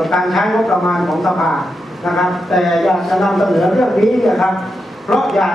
การใช้งบประมาณของสภานะครับ แต่อยากจะนำเสนอเรื่องนี้นะครับ เพราะอยาก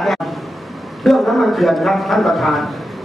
เรื่องน้ำมันเถื่อนครับท่านประธาน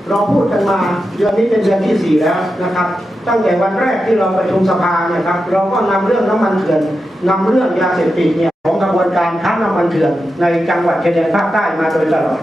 เราพูดกันมาเดือนนี้เป็นเดือนที่สี่แล้วนะครับ ตั้งแต่วันแรกที่เราประชุมสภาเนี่ยครับเราก็นำเรื่องน้ำมันเถื่อนนำเรื่องยาเสพติดเนี่ยของกระบวนการค้าน้ำมันเถื่อนในจังหวัดชายแดนภาคใต้มาโดยตลอด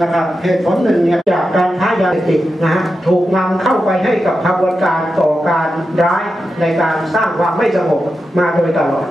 นะครับเหตุผลหนึ่งเนี่ยจากการค้ายาเสพติดนะฮะถูกนำเข้าไปให้กับขบวนการก่อการร้ายในการสร้างความไม่สงบมาโดยตลอด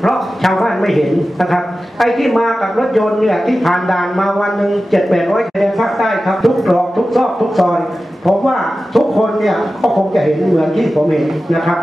เพราะชาวบ้านไม่เห็นนะครับไอ้ที่มากับรถยนต์เนี่ยที่ผ่านด่านมาวันหนึ่งเจ็ดแปดร้อยคะแนนภาคใต้ครับ ทุกตรอกทุกซอกทุกซอยผมว่าทุกคนเนี่ยก็คงจะเห็นเหมือนที่ผมเห็นนะครับ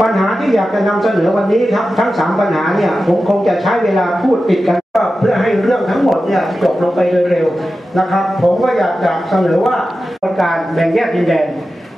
ปัญหาที่อยากจะนำเสนอวันนี้ครับทั้งสามปัญหาเนี่ยผมคงจะใช้เวลาพูดติดกันก็เพื่อให้เรื่องทั้งหมดเนี่ยจบลงไปโดยเร็วนะครับ ผมก็อยากจะเสนอว่าการแบ่งแยกดินแดน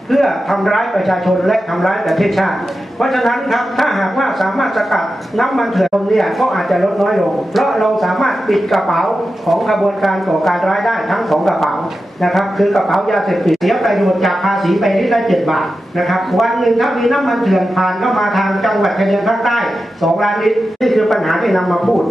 เพื่อทำร้ายประชาชนและทำร้ายประเทศชาติ เพราะฉะนั้นครับถ้าหากว่าสามารถสกัดน้ำมันเถื่อนเนี่ยก็อาจจะลดน้อยลง เพราะเราสามารถปิดกระเป๋าของกระบวนการก่อการร้ายได้ทั้งสองกระเป๋านะครับ คือกระเป๋ายาเสพติดเสียประโยชน์จากภาษีไปที่ได้เจ็ดบาทนะครับ วันหนึ่งถ้ามีน้ำมันเถื่อนผ่านเข้ามาทางจังหวัดชายแดนภาคใต้สองล้านลิตรนี่คือปัญหาที่นำมาพูด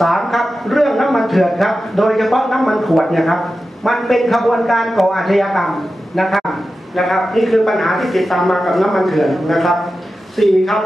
สามครับ เรื่องน้ำมันเถื่อนครับ โดยเฉพาะน้ำมันขวดเนี่ยครับ มันเป็นขบวนการก่ออาชญากรรมนะครับนะครับ นี่คือปัญหาที่ติดตามมากับน้ำมันเถื่อนนะครับสี่ครับ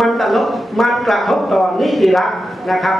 มันกระทบมันกระทบต่อนิติรัฐนะครับ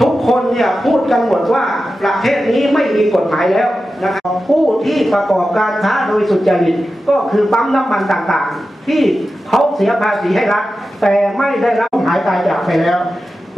ทุกคนเนี่ยพูดกันหมดว่าประเทศนี้ไม่มีกฎหมายแล้วนะครับ ผู้ที่ประกอบการค้าโดยสุจริตก็คือปั๊มน้ำมันต่างๆ ที่เขาเสียภาษีให้รัฐแต่ไม่ได้รับหายตายจากไปแล้ว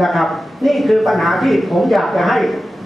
นะครับ นี่คือปัญหาที่ผมอยากจะให้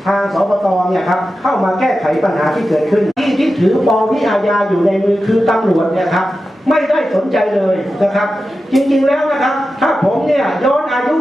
ทางสปตเนี่ยครับเข้ามาแก้ไขปัญหาที่เกิดขึ้น ที่ที่ถือปอวิอาญาอยู่ในมือคือตำรวจเนี่ยครับไม่ได้สนใจเลยนะครับ จริงๆแล้วนะครับ ถ้าผมเนี่ยย้อนอายุ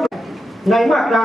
ในมาตรา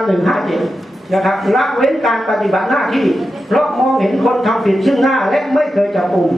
157นะครับละเว้นการปฏิบัติหน้าที่ เพราะมองเห็นคนทำผิดซึ่งหน้าและไม่เคยจับกลุ่ม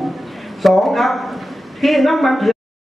สองครับ ที่น้ำมันเถื่อน